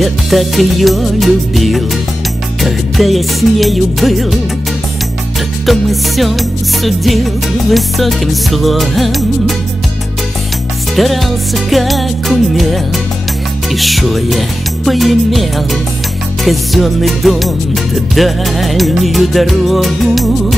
Я так ее любил, когда я с нею был. О том и сём судил высоким слогом Старался как умел, и шо я поимел? Казенный дом да дальнюю дорогу.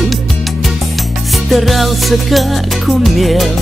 Старался как умел,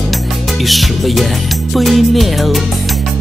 и шо я поимел?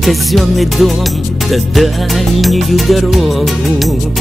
Казенный дом да дальнюю дорогу.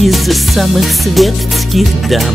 Из самых светских дам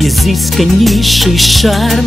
Изысканнейший шарм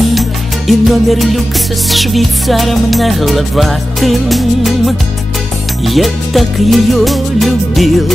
И номер люкса с швейцаром нагловатым. Я так ее любил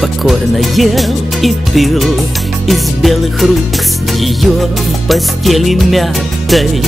Покорно ел и пил. Из белых рук с ее в постели мятой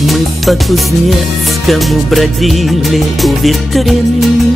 Мы по Кузнецкому бродили у витрин.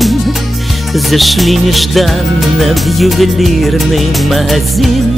Зашли нежданно в ювелирный магазин.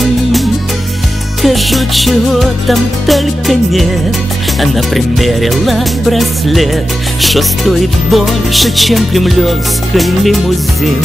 Скажу, чего там только нет. Она примерила браслет Что стоит больше, чем кремлевский лимузин.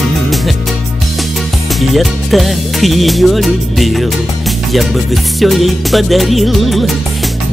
Я так ее любил Я бы все ей подарил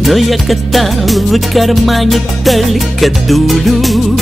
но я катал в кармане только дулю.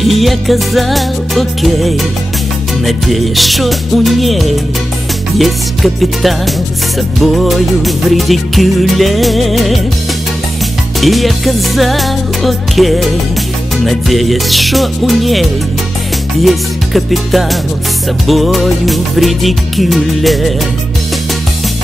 И я казал окей, надеясь, что у ней есть капитал с собою в редикюле И я казал окей, надеясь, что у ней Есть капитал с собою в редикюле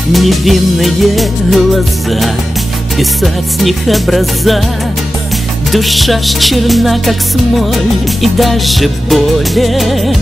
Невинные глаза, писать с них образа. Душа ж черна, как смоль, и даже более.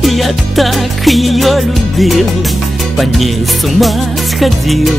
Я так ее любил, по ней с ума сходил.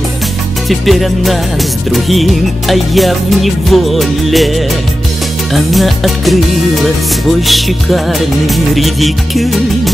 Теперь она с другим, а я в неволе. Она открыла свой шикарный редикюль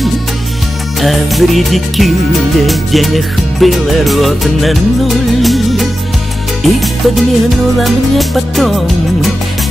а в редикюле денег было ровно нуль И подмигнула мне потом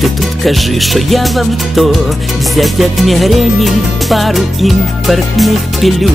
Ты тут кажи, что я в авто Взять от мигрени пару импортных пилюль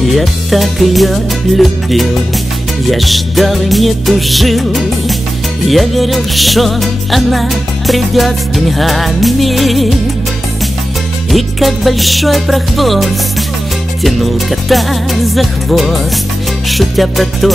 Я так ее любил, я ждал и не тужил. Я верил, что она придет с деньгами. И как большой прохвост тянул кота за хвост Шутя про то,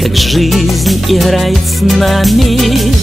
как жизнь играет с нами.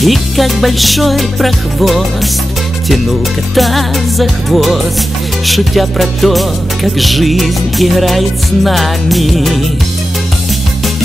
И как большой прохвост тянул кота за хвост Шутя про то, как жизнь играет с нами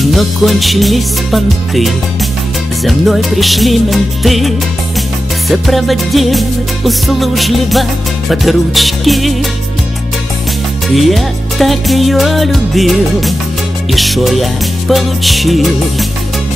Но кончились понты, за мной пришли менты. Сопроводили услужливо под ручки. Я так ее любил, и шо я получил?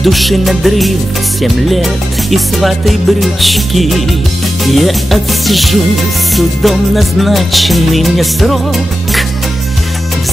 Души надрыв семь лет и сватой брючки. Я отсижу судом назначенный мне срок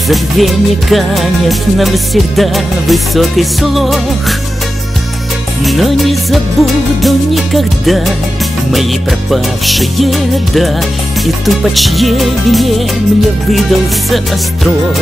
забвение канет навсегда высокий слог. Но не забуду никогда мои пропавшие да И ту, по чьей вине мне выдался острог.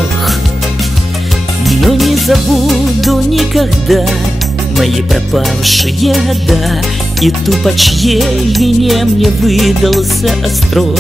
Но не забуду никогда мои пропавшие года И ту, по чьей вине мне выдался острог